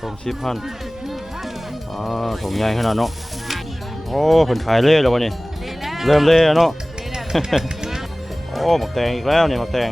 ทงชิปพันอ่าถงใหญ่ขนาดเนาะโอ้เพิ่นขายเล่แล้ววะนี่เริ่มเล่แล้วเนาะโอ้หมกแตงอีกแล้วเนี่ยหมกแตง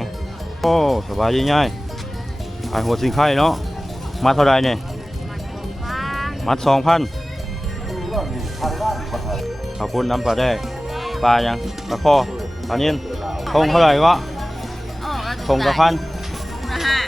โอ้สบายดีง่ายขายหัวสิงไข่เนาะมัดเท่าไรเนี่ยมัดสองพันขอบคุณน้ำปลาแดกปลายังปลาคอปลานิ่นทงเท่าไหร่วะทงกระพันนะฮะ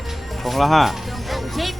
ทงละห้าตรงชิปนั่น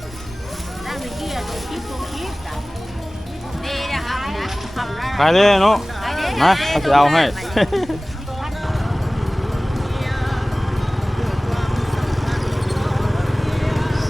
ขายเลยเนาะไปด้นะเขาจะเอาให้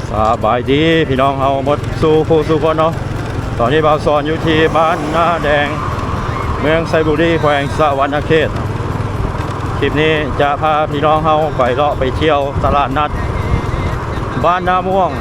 สบายดีพี่น้องเอาหมดสู่ผู้สู่คนเนาะ ตอนนี้บ่าวสอนอยู่ที่บ้านนาแดง เมืองไซบุรีแขวงสะหวรรณเขต คลิปนี้จะพาพี่น้องเฮาไปเลาะไปเที่ยวตลาดนัด บ้านนาม่วง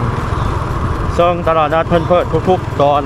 ซึ่งตลาดนัดเพิ่นเปิดทุกๆ ตอน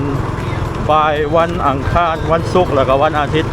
บ่ายวันอังคารวันศุกร์แล้วก็วันอาทิตย์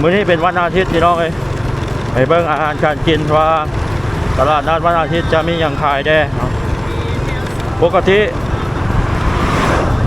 มื้อนี้เป็นวันอาทิตย์พี่น้องเอ้ยไปเบิ่งอาหารการกินว่าตลาดนัดวันอาทิตย์จะมีอย่างขายแด่ปกติ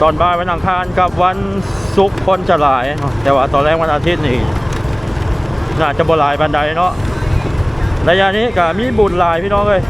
ตอนบ่ายวันอังคารกับวันศุกร์คนจะหลาย แต่ว่าตอนแรกวันอาทิตย์นี่น่าจะบ่หลายบันไดเนาะระยะนี้ก็มีบุญหลายพี่น้องเอ้ย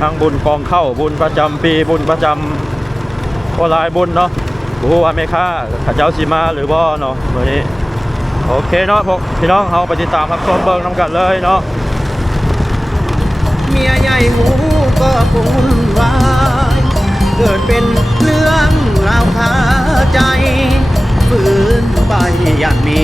ทั้งบุญกองเข้าบุญประจำปีบุญประจำก็หลายบุญเนาะ บ่ฮู้ว่าแม่ค้าเขาเจ้าสิมาหรือบ่เนาะมื้อนี้โอเคเนาะพวกพี่น้องเราไปติดตามครับชมเบิ่งน้ำกันเลยเนาะเมียใหญ่หูก็ปุ่นวายเกิดเป็นเรื่องราวคาใจฝืนไปอย่ากมี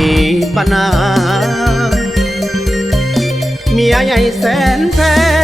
ปัญหาเมียใหญ่แสนแพ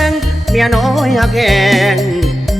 ง เมียน้อยหักแหง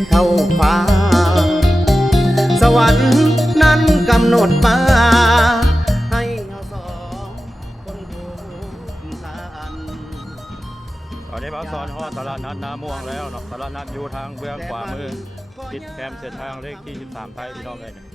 เท่าฟ้า สวรรค์ำหนดมา ให้เราสองคนถูกสัน ตอนนี้บ้าวซอนฮอดตลาดนัดนาม่วงแล้วเนาะตลาดนัดอยู่ทางเบื้องขวามือ ติดแคมป์เส้นทางเลขที่ 13ไทยพี่น้องเลยเนี่ย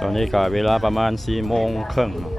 ตอนนี้ก็เวลาประมาณ4โมงครึ่งเนาะ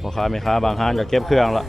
พ่อค้าแม่ค้าบางห้างจะเก็บเครื่องละ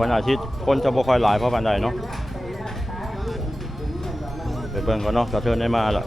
วันอาทิตย์คนจะบ่ค่อยหลายเพราะปานใดเนาะ เบิ่งก่อนเนาะกระเทินได้มาละ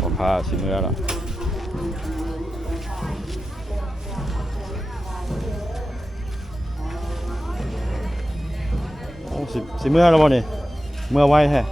พ่อค้าสิเมื่อละโอ้สิสิเมื่อแล้วบ่นี่เมื่อไวแฮะ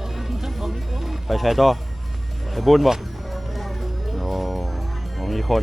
ไปใช้ต่อไปบุญบ่โอ้มีคน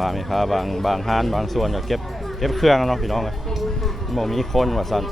ค้าแม่ค้าบางบางห้านบางส่วนก็เก็บเก็บเครื่องเนาะพี่น้องเอ้ยบ่มีคนว่าซั่น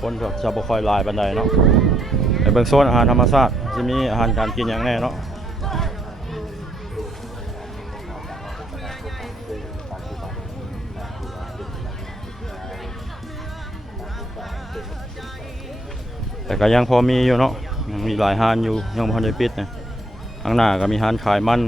คนก็จะบ่ค่อยลายปานใดเนาะไปเบิ่งโซนอาหารธรรมชาติสิมีอาหารการกินหยังแน่เนาะแต่ก็ยังพอมีอยู่เนาะยังมีหลายห้านอยู่ยังบ่ได้ปิดนะข้างหน้าก็มีห้านขายมัน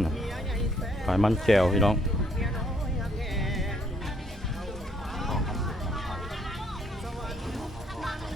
ขายมันแกวพี่น้อง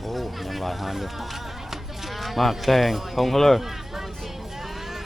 โอ้ยังหลายห้านอยู่มากแซงทงเขาเลย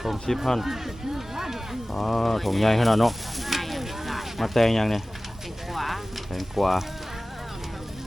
ทงชิพันอ๋อถงใหญ่ขนาดเนาะมาแตงยังเนี่ยเป็นขวาแพงกว่า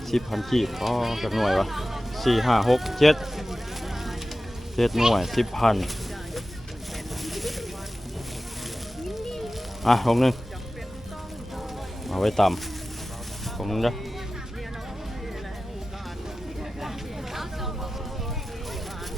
สิพันกีบอ๋อจากหน่วยวะสี่ห้าหกเจ็ดเจ็ดหน่วยสิบพัน อะหกหนึ่งเอาไว้ต่ำหกหนึ่งเด้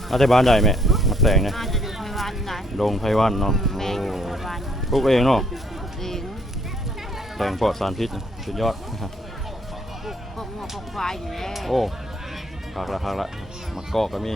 อาแต่บ้านใดแม่มาแต่งเนี่ยน่าจะดูไพวันไงดงไพวันเนาะโอ้พวันปลูกเองเนาะเองแต่งปลอดสารพิษนะสุดยอดพวกงัวพวกควายอยู่แล้วโอ้คักละคักละมะกอกก็มี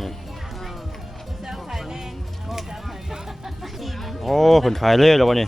โอ้ผลขายเล่แล้ววะนี่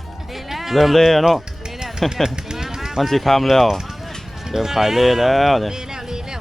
เริ่มเล่แล้วเนาะ มันสิคำแล้ว เริ่มขายเล่แล้วเนี่ยรีแล้วรีแล้ว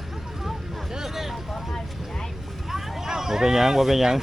บ่เป็นหยังบ่เป็นหยัง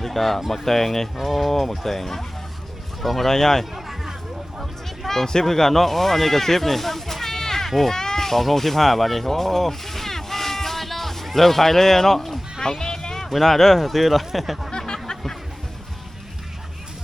นี่ก็หมักแตงนี่โอ้หมักแตงตรงอะไรย่ายตรงซิปคือกันเนาะ โอ้ อันนี้ก็ซิปนี่ โอ้สองทงสิบห้าบาทนี่โอ้ เริ่มขายเล่เนาะเอามื้อหน้าเด้อซื้อเลย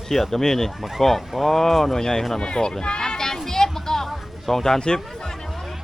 เขียดก็มีนี่มะกอกก็หน่วยใหญ่ขนาดมะกอกเลยสามจานสิบมะกอกสองจานสิบ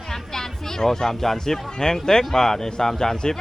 สามจานสิบโอ้สามจานสิบแห้งเต็กบาทนี่สามจานสิบท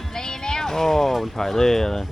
ำเลยแล้วโอ้มันขายได้เลย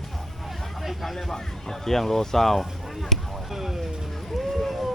เที่ยงโลซาว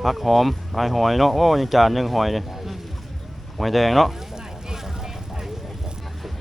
พักหอมลายหอยเนาะโอ้ยังจานหนึ่งหอยเนี่ยหอยแดงเนาะ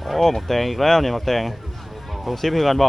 โอ้หมักแตงอีกแล้วนี่หมักแตงตรงซิปคือกันบ่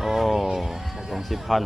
โอ้ ตรงสิบพัน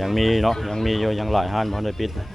ยังมีเนาะยังมีอยู่ยังหลายห้านพอได้ปิดนะ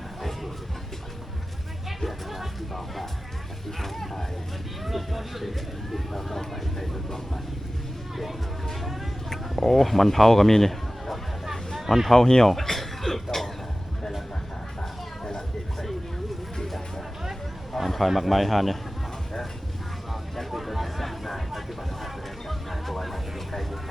โอ้ มันเผาก็มีนี่มันเผาเหี่ยวมันขายหมักไม้ห้านเนี่ย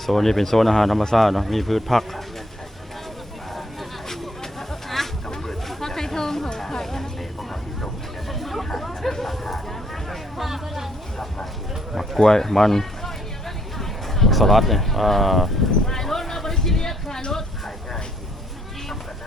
โซนนี้เป็นโซนอาหารธรรมชาติเนาะมีพืชผักเขาใครเทิงเขาใครมักล้วยมันสลัดเนี่ยอ่าขายรถเราบริชิเลียขายรถ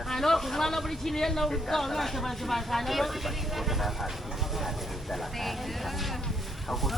ขายรถถึงว่าเราบริชิเลียเราก็ง่ายสบายสบายขายแล้ว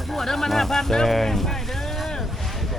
หัวเดินมาหน้าบ้านเด้อ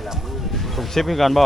ง่ายเด้อถุงซิปคือกันบ่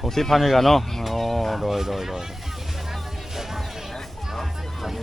ถุงซิปพันคือกันเนาะอ๋อโดยโดยโดย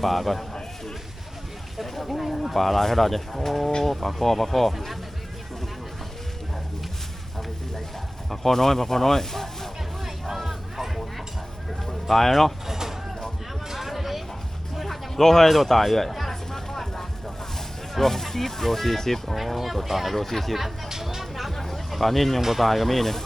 ป่าก่อนป่าลายขนาดเนี่โอ้ปลาคอปลาคอปลาคอน้อยปลาคอน้อยตายแล้วเนาะโลเท่าไหรตัวตายเลยโลโลสี่สิบโอ้ตัวตายโลสี่สิบ ปลานิ่นยังบ่ตายก็มีเนี่ย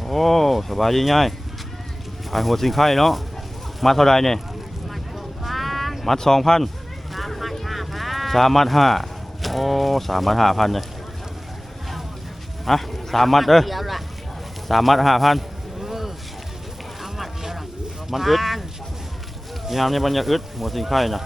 โอ้สบายง่ายขายหัวสิงไข่เนาะมาเท่าไรเนี่ยมัดสองพันสามมัดห้าสามมัดห้าโอ้สามมัดห้าพันเลยอะสามมัดเด้อเดียสามมัดห้าพัน อืมเอามัดเดียวละ มันอึดยามนี้มันอยากอึดหมดสิ่งไข่นะ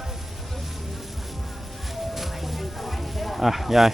อะ ยาย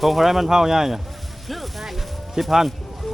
ตรงเขาได้มันเผายายเนี่ยชื่อกันสิบพัน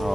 อ๋อ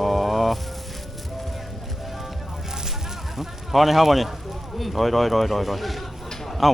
หึพอในเฮาบ่นี่โดยโดยโดยโดยโดยเอ้า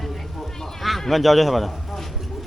อ้าวเงินเจ้าได้เท่าไหร่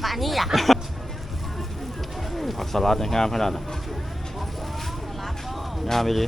ป่านนี้ล่ะผักสลัดเนี่ยงามขนาดน่ะ งามไปดิ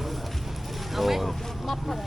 โอ้ยมัดผัด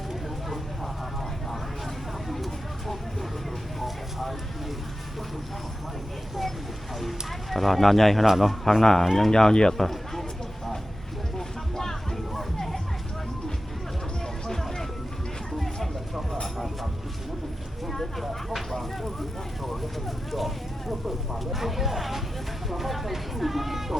ตลาดนานใหญ่ขนาดเนาะทางหน้ายังยาวเหยียดไป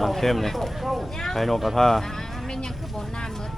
น้ำเข้มเนี่ยไข่นกกระทาอ่ามันยังคือบนนานเบิด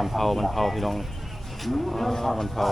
มันเผามันเผาพี่น้องอ่ามันเผา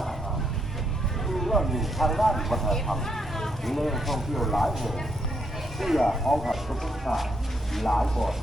ทางด้านวัฒนธรรมมีแหล่งท่องเที่ยวหลายแห่งเพื่อเอาหัดสุขภาพหลายบ่อน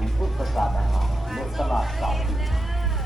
มีพุทธศาสนาอาหารในตลาดเก่า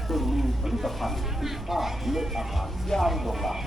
ซึ่งมีผลิตภัณฑ์สินค้าและอาหารย่างโด่งดัง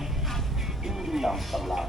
ที่นำตลาด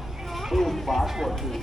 เพิ่มฝาตัวที่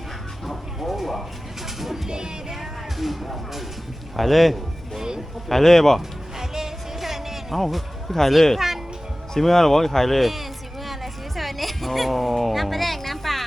ขับโค้งว่าที่ทำให้ขายเลยขายเลยบ่ขายเล่ซื้อเธอเน่เอ้าคือขายเลยพันสิเมื่อหรอว่าขายเลยแม่สิเมื่ออะไรซื้อเธอเน่โอ้น้ำปลาแดกน้ำปลา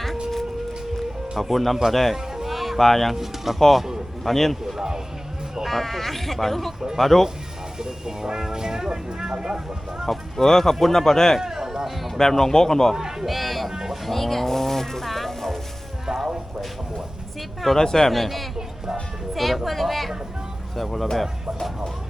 ขอบคุณน้ำปลาแดกแม่ปลายังปลาคอปลานิ่นปลา ปลาดุกปลาดุกขอบเออขอบคุณน้ำปลาแดกแบบหนองโบกกันบ่แม่นี่ก็โอ้ปลาสิบพันตัวได้แซ่บเนี่ยแซ่บคนละแบบแซ่บคนละแบบ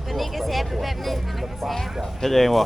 ตัวนี้ก็แซ่บเป็นแบบหนึงอันนั้นก็แซ่บเฮ็ดเองบ่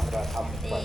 เอง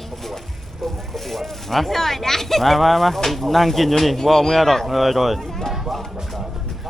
ฮะซอยได้มามามานั่งกินอยู่นี่บ่เอาเมื่อดอกเลยโดย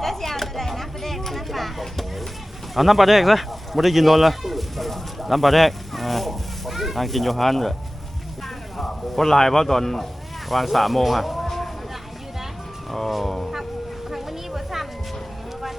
ก็ เสียเอาตัวใดน้ำปลาแดกกับน้ำปลาเอาน้ำปลาแดกซะบ่ได้กินโดนละนน้ำปลาแดกอ่าทางกินโยฮันเลยคนหลายเพราะตอนวางสามโมงอะอยู่นะโอ้ทำทางวันนี้บ่ซ้ำวัน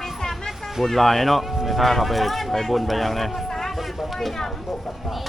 ไม่สามารถซ้ำบุญหลายเนาะไม่ค่าเขาไปไปบุญไปยังไงนี่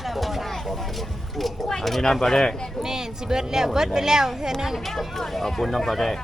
เราบ่ได้อันนี้น้ำปลาแดกแม่นสิเบิดแล้วเบิดไปแล้วเทื่อนึงขอบคุณน้ำปลาแดก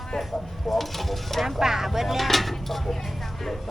น้ำป่าเบิดแล้ว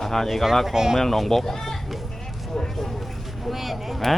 อาหารเอกลักษณ์ของเมืองหนองบกแม่นเด้ฮะ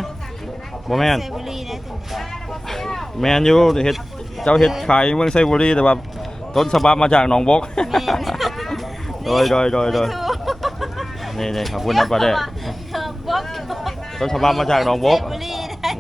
บ่แม่นไซบุรีนะถึงแมนอยู่เฮ็ดเจ้าเฮ็ดขายเมืองไซบุรีแต่ว่าต้นฉบับมาจากหนองบก แม่น โดยโดยโดยโดย นี่นี่ขอบคุณน้ำปลาแดกเธอบกต้นฉบับมาจากหนองบกไซบุรีได้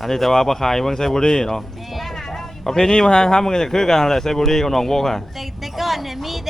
อันนี้แต่ว่าปลาขายเมืองไซบุรีเนาะแม่นประเภทนี้วัฒนธรรมมันก็จะคือกันแหละไซบุรีกับหนองบกอะ แต่แต่ก่อนเนี่ยมีแต่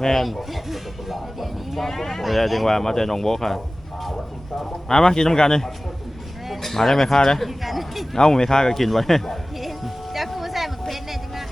แม่นเดี๋ยวนี้มาเดี๋ยวจึงว่ามาแต่หนองบกค่ะ มามากินน้ำกันเลยมาได้ไหมค่าเลยกันเอ้าไม่ค่าก็กินไว้เห็นเจ้าครูใส่หมึกเพชรได้จังนะ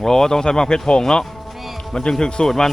โอ้ต้องใส่บางเพชรผงเนาะแม่นมันจึงถึกสูตรมัน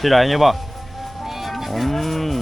ที่ไหนนี่บ่แม่นอืม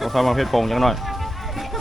ต้องใส่บางเพชรผงจังหน่อย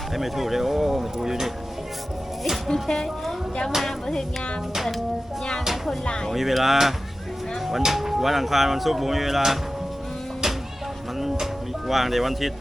ให้ไม่ถูกเลยโอ้ไม่ถูกอยู่นี่เลยจะมาบ่ถึงยามเกินยามแล้วคนหลายผมมีเวลา วันวันอังคารวันศุกร์ผมมีเวลาอืมมันมีว่างแต่วันอาทิตย์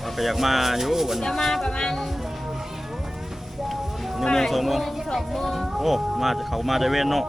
เราก็อยากมาอยู่วันจะมาประมาณหนึ่งโมงสองโมงสองโมงโอ้มาเขามาได้เว้นเนาะ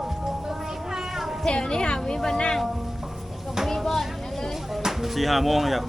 แถวนี้ค่ะมีบ่นั่งก็มีบ่อนนั่นเลยสี่ห้าโมงอยาก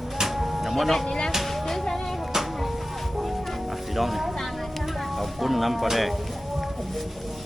อยากหมดเนาะแบบนี้ละซื้อซะได้ขอบคุณอะพี่น้องนี่สั่งเลยสั่งมาขอบคุณน้ำปลาแดกนะ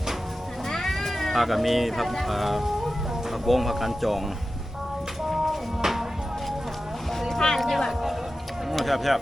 พากันมีผักเอ่อผักบงผักกันจองผ่านดีกว่าโอ้แซ่บแซ่บ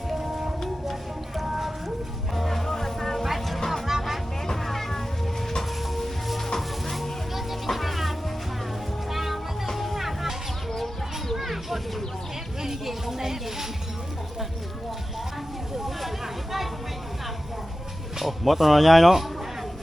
โอ้หมดตอนยายเนาะ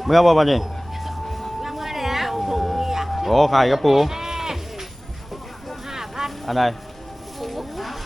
เมื่อบ่บัดนี้ นี่อะโอ้ขายกระปู ห้าพันอันใด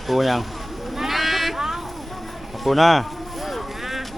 ปูยังนะปูหน้า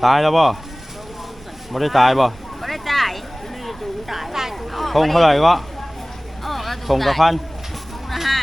ตายแล้วบ่ไม่ได้ตายบ่ไม่ได้จ่ายนี่ถุงจ่ายจ่ายถุงออกทงเท่าไหร่วะออกแล้วทงละพันถุงละห้า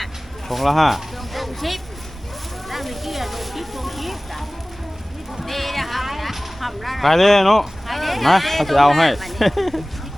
ทงละห้าถุงชิปได้ไม่เกี่ยวถุงชิปถุงชิปจ้ะนี่นะครับนะทำได้ขายเลยเนาะขายได้มาเขาจะเอาให้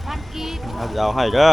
พันกีบ เขาจะเอาให้เด้อ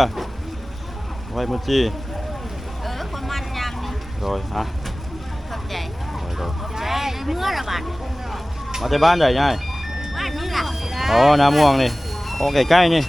ไว้มือจี้เออคนมันยามนี้โดยอะเข้าใจโดยโดยเข้าใจเมื่อละบาทมาจากบ้านใหญ่ง่ายบ้านนี้ล่ะอ๋อน้ำม่วงนี่โอ้ใกล้ๆนี่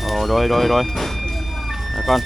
โอ้โดยโดยโดยไปก่อน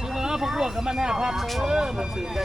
คือว่าพวกพวกกับมันห้าพันเออมันซื้อได้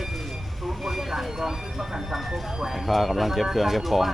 พากำลังเก็บเครื่องเก็บของ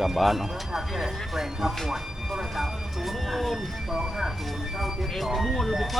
กลับบ้านเนาะเอ็นมู่หรือบุกไป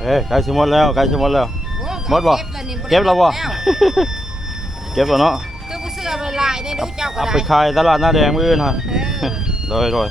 เอ้ยใกล้สิหมดแล้วใกล้สิหมดแล้วหมดบ่เก็บแล้วบ่เก็บแล้วเนาะก็ผู้เสื้อ ไปลายได้ดูเจ้าก็เอาได้ไปขายตลาดหน้าแดงมื้ออื่นฮะโดยโดย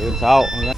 อื่นเช้าอย่างเงี้ย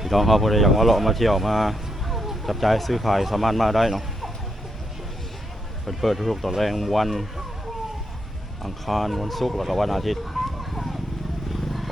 พี่น้องเขาพอดีอยากมาเลาะมาเที่ยวมาจับจ่ายซื้อขายสามารถมาได้เนาะเปิดเปิดทุกๆตอนแรงวันอังคารวันศุกร์แล้วก็วันอาทิตย์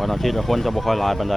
วันอาทิตย์แล้วคนจะบ่ค่อยหลายปานใด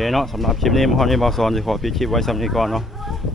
เคเนาะสำหรับคลิปนี้มฮอนนี่บอสอนจะขอปิดคลิปไว้สำนี้ก่อนเนาะ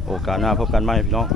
โอกาสหน้าพบกันใหม่พี่น้อง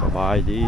สบายดี